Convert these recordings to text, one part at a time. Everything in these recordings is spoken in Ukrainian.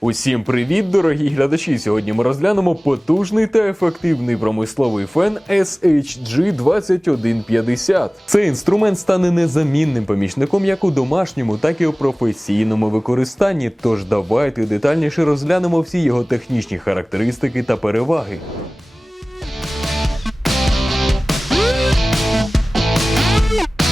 Усім привіт, дорогі глядачі! Сьогодні ми розглянемо потужний та ефективний промисловий фен SHG2150. Цей інструмент стане незамінним помічником як у домашньому, так і у професійному використанні. Тож давайте детальніше розглянемо всі його технічні характеристики та переваги.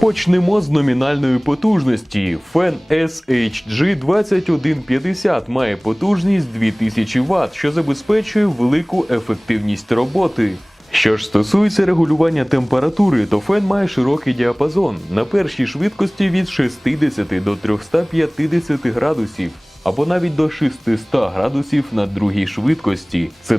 Почнемо з номінальної потужності. Фен SHG2150 має потужність 2000 Вт, що забезпечує велику ефективність роботи. Що ж стосується регулювання температури, то фен має широкий діапазон на першій швидкості від 60 до 350 градусів. Або навіть до 600 градусів на другій швидкості. Це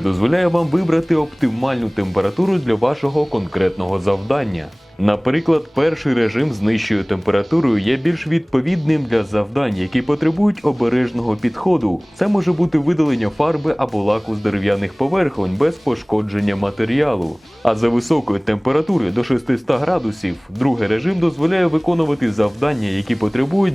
дозволяє вам вибрати оптимальну температуру для вашого конкретного завдання. Наприклад, перший режим з нижчою температурою є більш відповідним для завдань, які потребують обережного підходу. Це може бути видалення фарби або лаку з дерев'яних поверхонь без пошкодження матеріалу. А за високої температури до 600 градусів другий режим дозволяє виконувати завдання, які потребують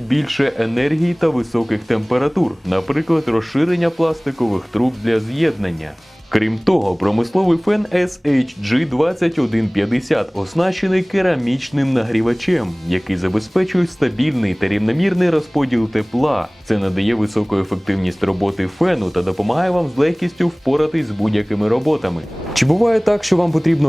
більше енергії та високих температур, наприклад, розширення пластикових труб для з'єднання. Крім того, промисловий фен SHG2150 оснащений керамічним нагрівачем, який забезпечує стабільний та рівномірний розподіл тепла. Це надає високу ефективність роботи фену та допомагає вам з легкістю впоратись з будь-якими роботами. Чи буває так, що вам потрібно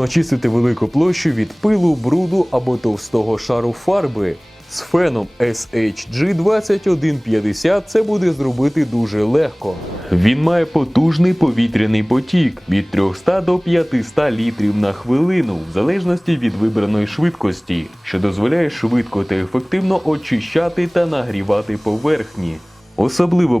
очистити велику площу від пилу, бруду або товстого шару фарби? З феном SHG2150 це буде зробити дуже легко. Він має потужний повітряний потік від 300 до 500 літрів на хвилину, в залежності від вибраної швидкості, що дозволяє швидко та ефективно очищати та нагрівати поверхні. Особливо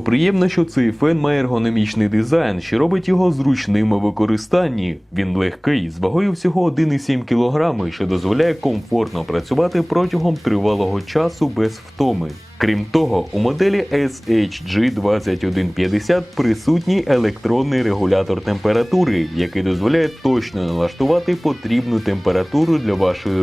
приємно, що цей фен має ергономічний дизайн, що робить його зручним у використанні. Він легкий, з вагою всього 1,7 кг, що дозволяє комфортно працювати протягом тривалого часу без втоми. Крім того, у моделі SHG2150 присутній електронний регулятор температури, який дозволяє точно налаштувати потрібну температуру для вашої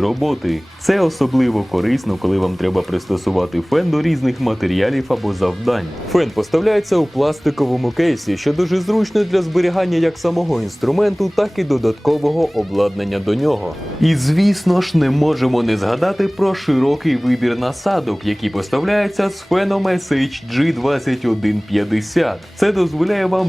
роботи. Це особливо корисно, коли вам треба пристосувати фен до різних матеріалів або завдань. Фен поставляється у пластиковому кейсі, що дуже зручно для зберігання як самого інструменту, так і додаткового обладнання до нього. І звісно ж, не можемо не згадати про широкий вибір насадок, які поставляються з феном SHG2150. Це дозволяє вам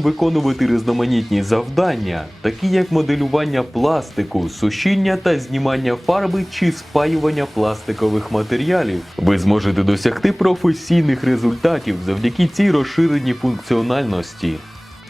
виконувати різноманітні завдання, такі як моделювання пластику, сушіння та знімання фарби чи спаювання пластикових матеріалів. Ви зможете досягти професійних результатів завдяки цій розширеній функціональності.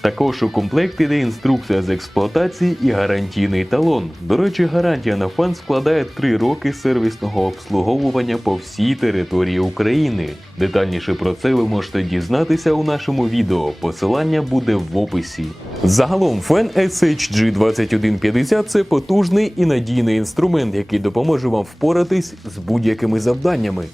Також у комплекті йде інструкція з експлуатації і гарантійний талон. До речі, гарантія на фан складає 3 роки сервісного обслуговування по всій території України. Детальніше про це ви можете дізнатися у нашому відео. Посилання буде в описі. Загалом фен SHG2150 це потужний і надійний інструмент, який допоможе вам впоратись з будь-якими завданнями.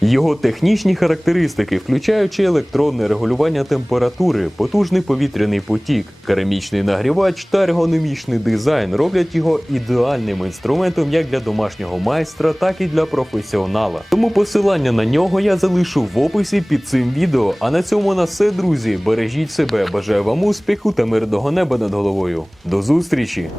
Його технічні характеристики, включаючи електронне регулювання температури, потужний повітряний потік, керамічний нагрівач та ергономічний дизайн, роблять його ідеальним інструментом як для домашнього майстра, так і для професіонала. Тому посилання на нього я залишу в описі під цим відео. А на цьому на все, друзі. Бережіть себе, бажаю вам успіху та мирного неба над головою. До зустрічі!